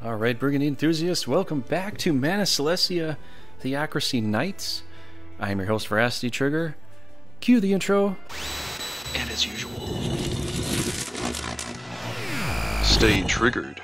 All right, Brigandine enthusiasts, welcome back to Mana Saleesia Theocracy Knights. I am your host, Veracity Trigger. Cue the intro. And as usual, stay triggered.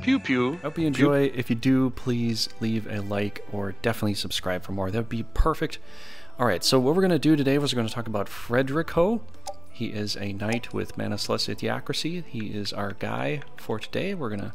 Pew pew. Hope you enjoy. If you do, please leave a like or definitely subscribe for more. That would be perfect. All right, so what we're going to do today was we're going to talk about Frederico. He is a knight with Mana Celestia Theocracy. He is our guy for today. We're going to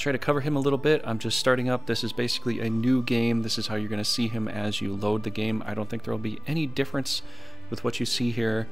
try to cover him a little bit. I'm just starting up. This is basically a new game. This is how you're going to see him as you load the game. I don't think there will be any difference with what you see here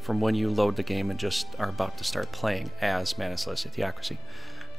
from when you load the game and just are about to start playing as Mana Saleesia Theocracy.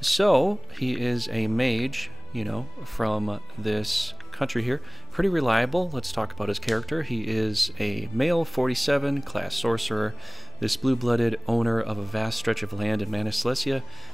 So, he is a mage, you know, from this country here. Pretty reliable. Let's talk about his character. He is a male 47 class sorcerer. This blue-blooded owner of a vast stretch of land in Mana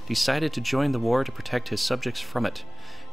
decided to join the war to protect his subjects from it.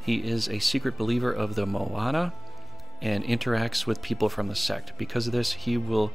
He is a secret believer of the Moana and interacts with people from the sect. Because of this, he will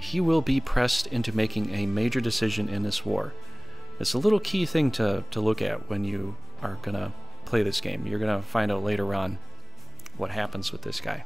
he will be pressed into making a major decision in this war. It's a little key thing to, to look at when you are gonna play this game. You're gonna find out later on what happens with this guy.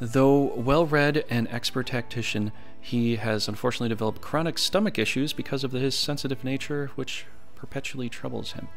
Though well read and expert tactician, he has unfortunately developed chronic stomach issues because of his sensitive nature, which perpetually troubles him.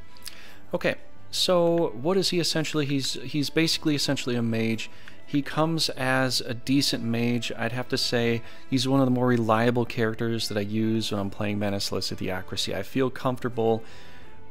Okay, so what is he essentially? He's he's basically essentially a mage. He comes as a decent mage. I'd have to say he's one of the more reliable characters that I use when I'm playing Mana Saleesia Theocracy. I feel comfortable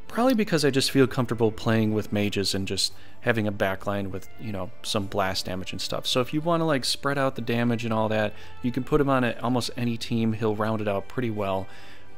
Probably because I just feel comfortable playing with mages and just having a backline with, you know, some blast damage and stuff. So if you want to like spread out the damage and all that, you can put him on a, almost any team. He'll round it out pretty well.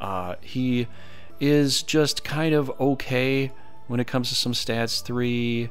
Uh, he is just kind of okay when it comes to some stats 3,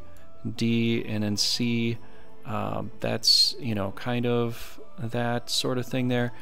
D, and then C. Um, that's, you know, kind of that sort of thing there.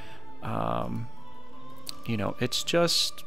Um, you know, it's just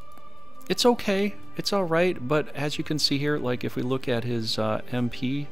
it's okay. It's all right. But as you can see here, like if we look at his uh, MP,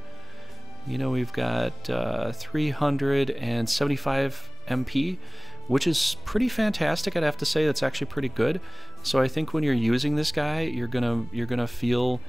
you know, we've got uh, 375 MP, which is pretty fantastic. I'd have to say that's actually pretty good. So I think when you're using this guy, you're gonna you're gonna feel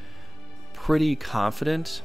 pretty confident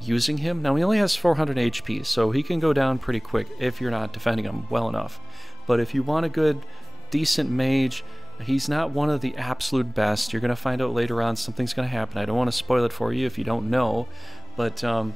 using him. Now he only has 400 HP, so he can go down pretty quick if you're not defending him well enough. But if you want a good, decent mage He's not one of the absolute best. You're going to find out later on something's going to happen. I don't want to spoil it for you if you don't know, but um,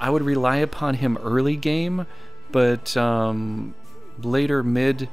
I would rely upon him early game, but um, later mid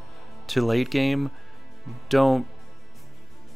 to late game, don't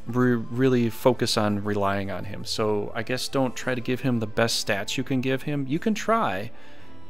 re really focus on relying on him. So I guess don't try to give him the best stats you can give him. You can try.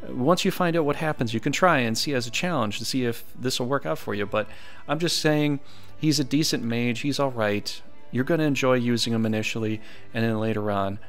Once you find out what happens, you can try and see as a challenge to see if this will work out for you. But I'm just saying he's a decent mage. He's all right. You're going to enjoy using him initially, and then later on,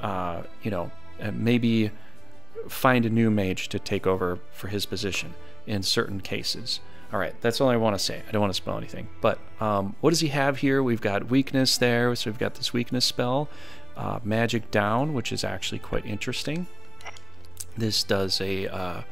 uh, you know, maybe find a new mage to take over for his position in certain cases. All right, that's all I want to say. I don't want to spell anything. But um, what does he have here? We've got weakness there, so we've got this weakness spell. Uh, magic down, which is actually quite interesting. This does a uh,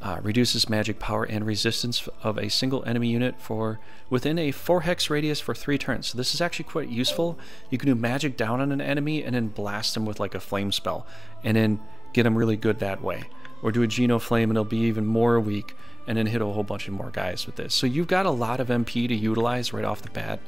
uh, reduces magic power and resistance of a single enemy unit for within a 4 hex radius for 3 turns. So this is actually quite useful. You can do magic down on an enemy and then blast them with like a flame spell and then get them really good that way. Or do a Geno Flame and it'll be even more weak and then hit a whole bunch of more guys with this. So you've got a lot of MP to utilize right off the bat.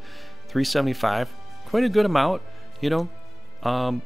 375, quite a good amount, you know. Um,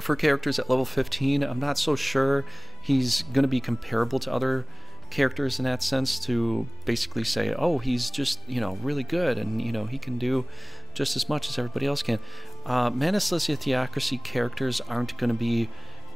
for characters at level 15, I'm not so sure he's going to be comparable to other characters in that sense to basically say, oh, he's just, you know, really good and, you know, he can do just as much as everybody else can. Uh, Mana Saleesia Theocracy characters aren't going to be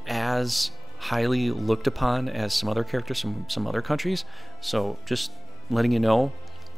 as highly looked upon as some other characters from some other countries. So just letting you know,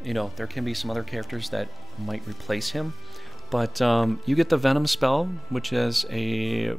you know, there can be some other characters that might replace him. But um, you get the Venom spell, which is a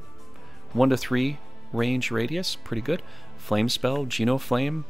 1 to 3 range radius, pretty good. Flame spell, Geno Flame.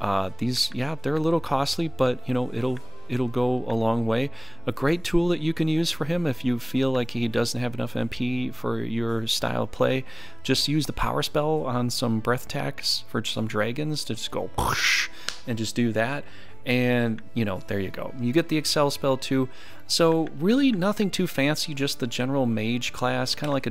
Uh, these, yeah, they're a little costly, but you know it'll it'll go a long way. A great tool that you can use for him if you feel like he doesn't have enough MP for your style play. Just use the power spell on some breath attacks for some dragons to just go whoosh and just do that. And you know, there you go. You get the Excel spell too. So really nothing too fancy, just the general mage class, kind of like a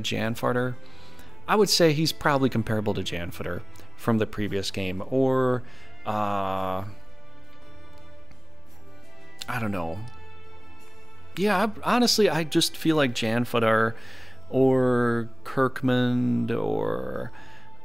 Janfarter. I would say he's probably comparable to Janfarter from the previous game, or uh, I don't know. Yeah, I, honestly, I just feel like Janfarter or Kirkman or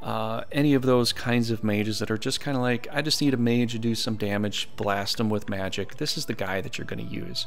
uh, any of those kinds of mages that are just kind of like, I just need a mage to do some damage, blast them with magic. This is the guy that you're going to use.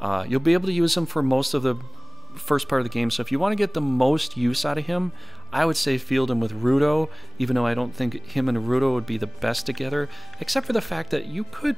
Uh, you'll be able to use him for most of the first part of the game. So if you want to get the most use out of him, I would say field him with Rudo, even though I don't think him and Rudo would be the best together, except for the fact that you could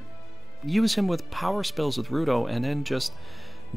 use him with power spells with Rudo and then just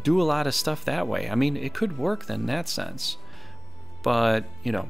do a lot of stuff that way. I mean, it could work then in that sense. But, you know,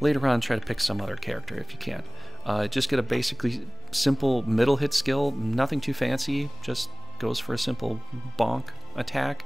later on try to pick some other character if you can. Uh, just get a basically simple middle hit skill, nothing too fancy, just goes for a simple bonk attack,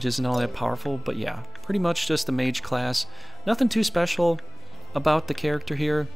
which isn't all that powerful, but yeah, pretty much just the mage class. Nothing too special about the character here.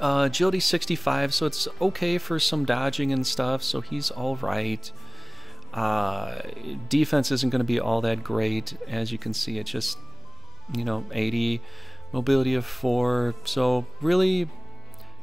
Uh, agility 65, so it's okay for some dodging and stuff, so he's alright. Uh, defense isn't going to be all that great, as you can see, it's just, you know, 80, mobility of 4, so really,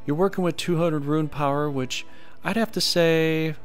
you're working with 200 rune power, which I'd have to say,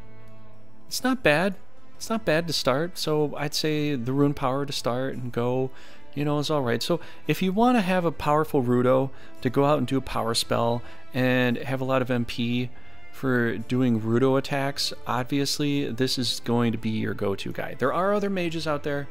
it's not bad. It's not bad to start, so I'd say the rune power to start and go you know, is alright. So if you want to have a powerful Rudo to go out and do a power spell and have a lot of MP for doing Rudo attacks, obviously this is going to be your go-to guy. There are other mages out there,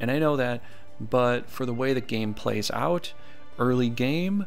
and I know that, but for the way the game plays out, early game,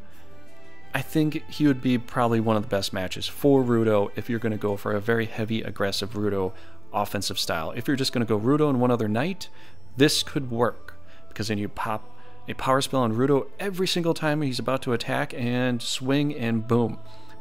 I think he would be probably one of the best matches for Rudo if you're going to go for a very heavy, aggressive Rudo offensive style. If you're just going to go Rudo and one other knight, this could work because then you pop a power spell on Rudo every single time he's about to attack and swing and boom,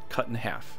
cut in half.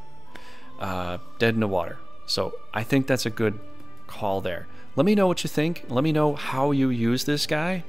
Uh, dead in the water. So I think that's a good call there. Let me know what you think. Let me know how you use this guy.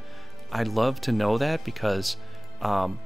I'd love to know that because um,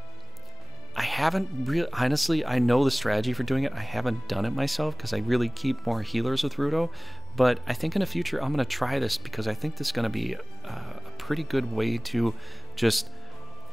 I haven't really, honestly, I know the strategy for doing it. I haven't done it myself because I really keep more healers with Rudo. But I think in the future I'm going to try this because I think this is going to be uh, pretty good way to just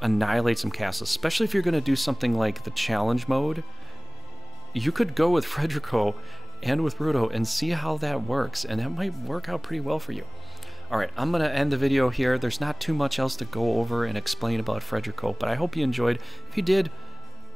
annihilate some castles, especially if you're going to do something like the challenge mode. You could go with Frederico and with Rudo and see how that works, and that might work out pretty well for you. Alright, I'm going to end the video here. There's not too much else to go over and explain about Frederico, but I hope you enjoyed. If you did,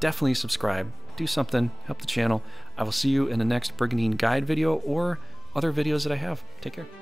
definitely subscribe. Do something, help the channel. I will see you in the next Brigandine Guide video or other videos that I have. Take care.